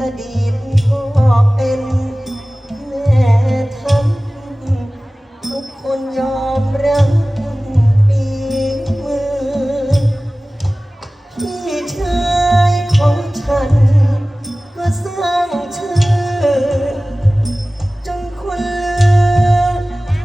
อดีตพ่อเป็นแม่ทัพทุกคนยอมรับปีมือ พี่ชายของฉัน ก็สร้างชื่อ จนคนลือ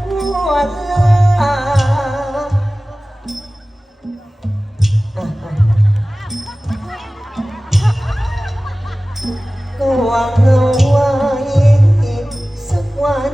ทั่วลาอะ ก็หวังเอาไว้สักวัน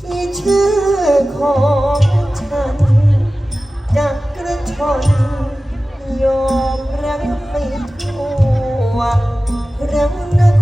ที่ชื่อของฉันจะกระชอนยอมรับไปทั่วรักนค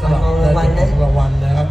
สำหรับเอารางวัลนะของรางวัลนะครับ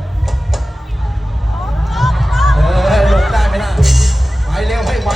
เออลงได้ไหมล่ะไปเร็วให้ไว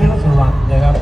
พี่น้องมาที่สวัสดิ์นะครับ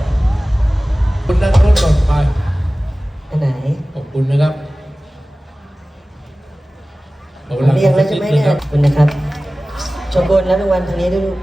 คุณนั่งรถก่อนไปอันไหนขอบคุณนะครับเรียงแล้วใช่ไหมเนี่ยขอบคุณนะครับโชกุนแล้วรางวัลทางนี้ด้วยลูก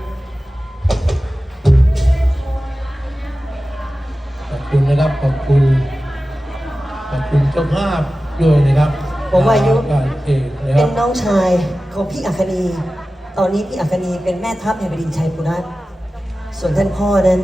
ขอบคุณนะครับขอบคุณขอบคุณเจ้าภาพด้วยนะครับผมว่าอายุเป็นน้องชายของพี่อัคนี ตอนนี้พี่อัคนีเป็นแม่ทัพแห่งแผ่นดินชัยปุรัตน์ ส่วนท่านพ่อนั้น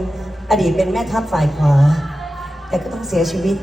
อดีตเป็นแม่ทัพฝ่ายขวา แต่ก็ต้องเสียชีวิต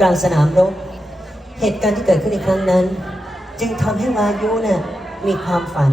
กลางสนามรบ เหตุการณ์ที่เกิดขึ้นในครั้งนั้น จึงทำให้วายุเนี่ยมีความฝัน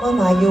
ว่าวายุ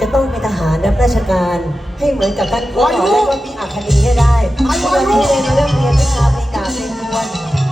จะต้องเป็นทหารรับราชการให้เหมือนกับท่านพ่อวายุและก็พี่อัคนีให้ได้ไอ้วายุ วันนี้เลยมาเริ่มเรียนวิชาเพลงดาบเพลงทวน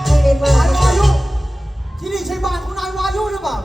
ให้ได้มากนายวาที่สุยุดที่นี่ใช่บ้านของนายวายุหรือเปล่า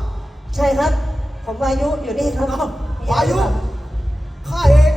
ใช่ครับ ผมวายุอยู่นี่ครับอ้าวมีวาอะไรหรืยุอเปล่ข้าเอง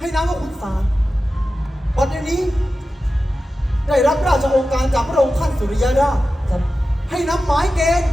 ให้นามว่าขุนสารวันนี้ได้รับราชโองการจากพระองค์ท่านสุริยราชครับให้นำหมายเกณฑ์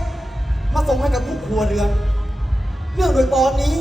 มาส่งให้กับทุกครัวเรือนเนื่องโดยตอนนี้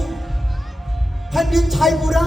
แผ่นดินชัยบุรี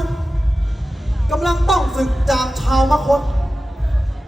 กำลังต้องศึกจากชาวมคต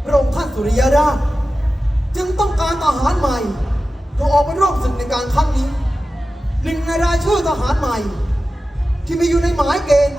พระองค์ท่านสุริยราชจึงต้องการทหารใหม่เพื่อออกไปร่วมศึกในการครั้งนี้ หนึ่งในรายชื่อทหารใหม่ ที่มีอยู่ในหมายเกณฑ์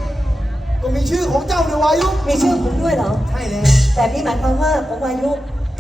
ก็มีชื่อของเจ้าในวายุ มีชื่อผมด้วยเหรอ ใช่แล้ว แต่นี่หมายความว่าผมวายุ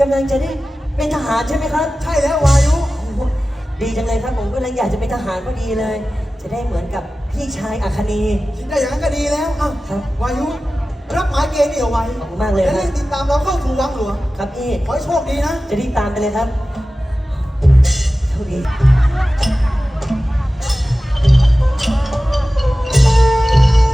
กำลังจะได้เป็นทหารใช่ไหมครับ ใช่แล้ววายุ ดีจังเลยครับผมกำลังอยากจะเป็นทหารพอดีเลย จะได้เหมือนกับพี่ชายอัคนีคิดได้อย่างนั้นก็ดีแล้วอะครับ วายุ รับหมายเกณฑ์นี่เอาไว้ขอบคุณมากเลยครับและรีบติดตามเราเข้าสู่วังหลวงครับพี่ ขอให้โชคดีนะ จะรีบตามไปเลยครับโชคดี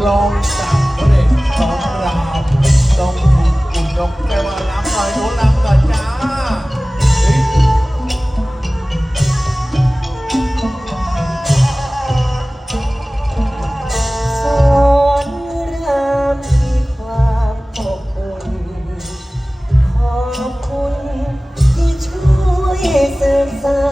เสี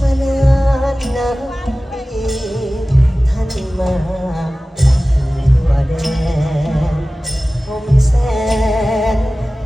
มานานนับปีท่านมาทั่วแดนผมแสน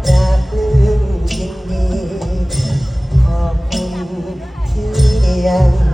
ราบปลื้มยินดี ขอบคุณที่ยัง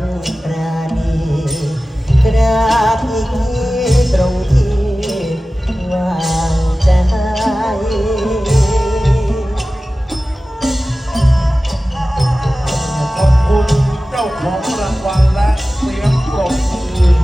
ของรางวัลและเสียงปบมือ